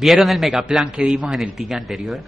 ¿Vieron el megaplan que dimos en el TIG anterior?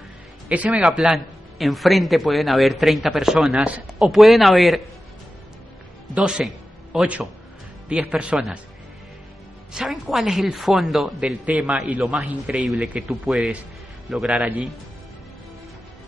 Ese megaplan, enfrente pueden haber 30 personas o pueden haber 12, 8, 10 personas. ¿Saben cuál es el fondo del tema y lo más increíble que tú puedes lograr allí?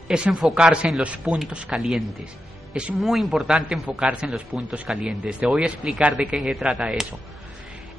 Es enfocarse en los puntos calientes. Es muy importante enfocarse en los puntos calientes. Te voy a explicar de qué se trata eso.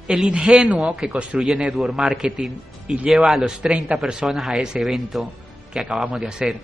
El ingenuo que construye Network Marketing y lleva a los 30 personas a ese evento que acabamos de hacer,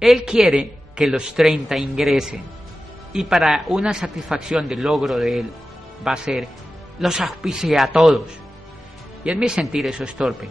él quiere que los 30 ingresen y para una satisfacción del logro de él va a ser los auspicie a todos. Y en mi sentir eso es torpe.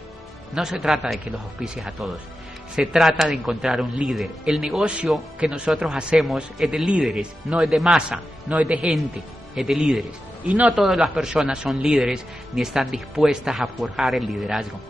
No se trata de que los auspicies a todos. Se trata de encontrar un líder. El negocio que nosotros hacemos es de líderes, no es de masa, no es de gente, es de líderes. Y no todas las personas son líderes ni están dispuestas a forjar el liderazgo.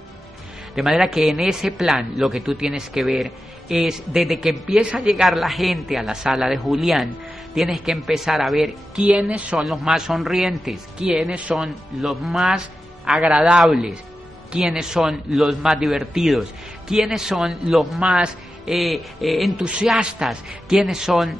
De manera que en ese plan lo que tú tienes que ver es desde que empieza a llegar la gente a la sala de Julián, tienes que empezar a ver quiénes son los más sonrientes, quiénes son los más agradables, quiénes son los más divertidos, quiénes son los más eh, eh, entusiastas, quiénes son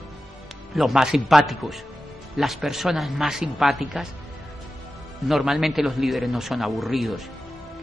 los más simpáticos las personas más simpáticas, normalmente los líderes no son aburridos,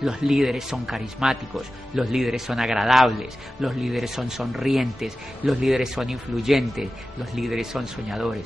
los líderes son carismáticos, los líderes son agradables, los líderes son sonrientes, los líderes son influyentes, los líderes son soñadores.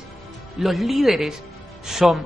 Los líderes son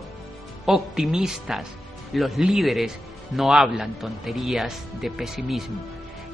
optimistas, los líderes no hablan tonterías de pesimismo.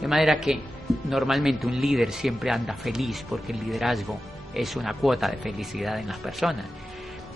De manera que normalmente un líder siempre anda feliz porque el liderazgo es una cuota de felicidad en las personas.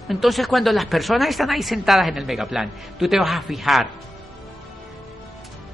Entonces cuando las personas están ahí sentadas en el megaplan, tú te vas a fijar,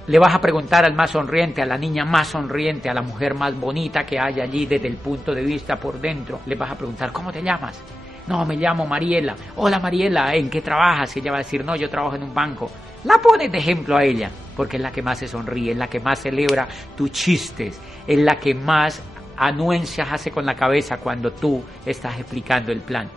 le vas a preguntar al más sonriente, a la niña más sonriente, a la mujer más bonita que hay allí desde el punto de vista por dentro, le vas a preguntar, ¿cómo te llamas? No, me llamo Mariela. Hola Mariela, ¿en qué trabajas? Y ella va a decir, no, yo trabajo en un banco. La pones de ejemplo a ella, porque es la que más se sonríe, es la que más celebra tus chistes, es la que más anuencias hace con la cabeza cuando tú estás explicando el plan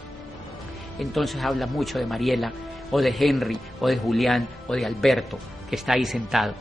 entonces habla mucho de Mariela, o de Henry, o de Julián, o de Alberto, que está ahí sentado.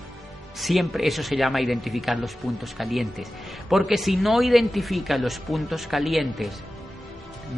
Siempre eso se llama identificar los puntos calientes. Porque si no identificas los puntos calientes,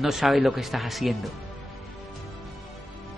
no sabes lo que estás haciendo.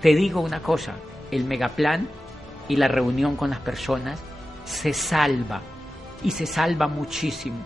Te digo una cosa, el megaplan y la reunión con las personas se salva y se salva muchísimo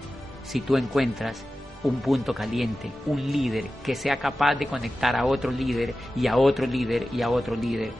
si tú encuentras un punto caliente, un líder que sea capaz de conectar a otro líder y a otro líder y a otro líder,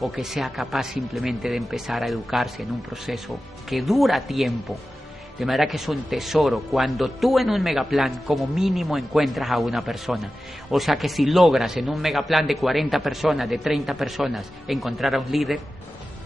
o que sea capaz simplemente de empezar a educarse en un proceso que dura tiempo. De manera que es un tesoro cuando tú en un megaplan como mínimo encuentras a una persona. O sea que si logras en un megaplan de 40 personas, de 30 personas, encontrar a un líder,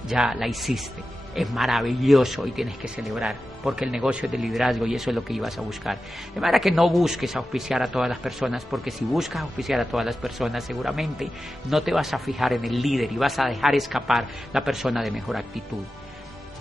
ya la hiciste. Es maravilloso y tienes que celebrar porque el negocio es de liderazgo y eso es lo que ibas a buscar. De manera que no busques auspiciar a todas las personas, porque si buscas auspiciar a todas las personas, seguramente no te vas a fijar en el líder y vas a dejar escapar la persona de mejor actitud.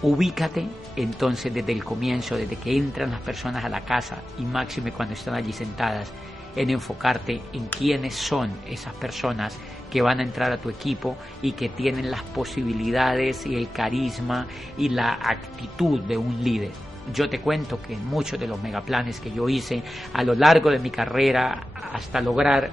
Ubícate entonces desde el comienzo, desde que entran las personas a la casa y máxime cuando están allí sentadas, en enfocarte en quiénes son esas personas que van a entrar a tu equipo y que tienen las posibilidades y el carisma y la actitud de un líder. Yo te cuento que en muchos de los megaplanes que yo hice a lo largo de mi carrera hasta lograr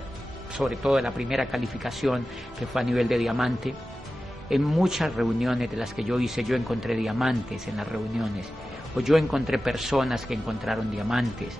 sobre todo la primera calificación que fue a nivel de diamante, en muchas reuniones de las que yo hice yo encontré diamantes en las reuniones o yo encontré personas que encontraron diamantes.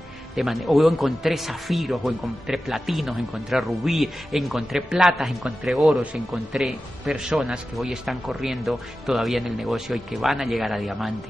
O encontré zafiros, o encontré platinos, encontré rubí, encontré platas, encontré oros, encontré personas que hoy están corriendo todavía en el negocio y que van a llegar a diamante.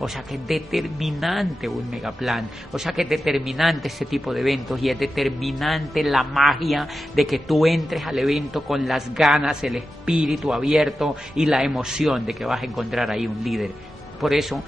O sea que es determinante un megaplan, o sea que es determinante ese tipo de eventos y es determinante la magia de que tú entres al evento con las ganas, el espíritu abierto y la emoción de que vas a encontrar ahí un líder. Por eso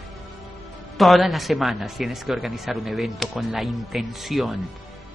Todas las semanas tienes que organizar un evento con la intención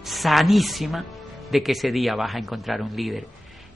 sanísima de que ese día vas a encontrar un líder.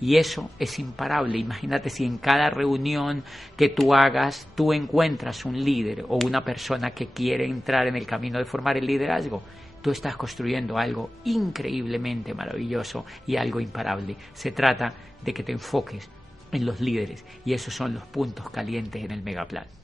Y eso es imparable. Imagínate si en cada reunión que tú hagas, tú encuentras un líder o una persona que quiere entrar en el camino de formar el liderazgo. Tú estás construyendo algo increíblemente maravilloso y algo imparable. Se trata de que te enfoques en los líderes y esos son los puntos calientes en el megaplan.